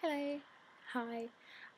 Hello, hi.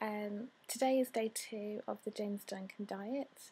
Um, today is day two of the James Duncan diet.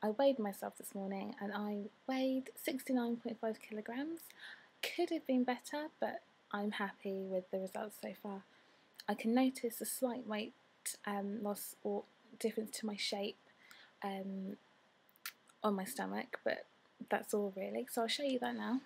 I weighed myself this morning and I weighed 69.5 kilograms. Could have been better, but I'm happy with the results so far. I can notice a slight weight um, loss or difference to my shape um, on my stomach, but that's all really. So I'll show you that now.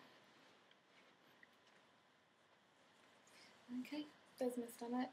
Okay, there's my stomach.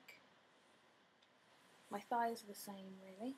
My thighs are the same, really.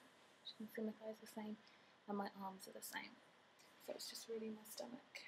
You can see, my thighs are the same, and my arms are the same. So it's just really my stomach.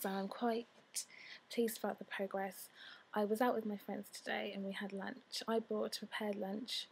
So I'm quite pleased about the progress. I was out with my friends today and we had lunch. I brought a prepared lunch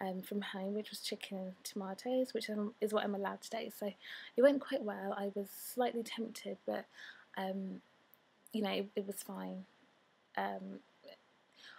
um, from home, which was chicken and tomatoes, which is what I'm allowed today. So it went quite well. I was slightly tempted, but um, you know, it, it was fine um,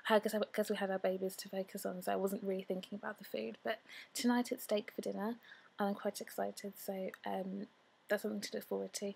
Because we had our babies to focus on, so I wasn't really thinking about the food. But tonight it's steak for dinner, and I'm quite excited. So um, that's something to look forward to.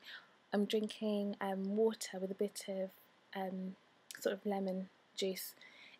I'm drinking um, water with a bit of um, sort of lemon juice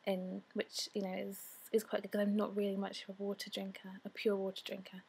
in, which you know is is quite good because I'm not really much of a water drinker, a pure water drinker.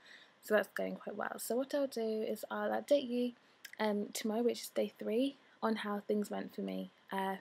So that's going quite well. So what I'll do is I'll update you um, tomorrow, which is day three, on how things went for me. Uh,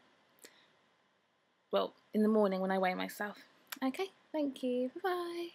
well, in the morning when I weigh myself. Okay, thank you. Bye bye.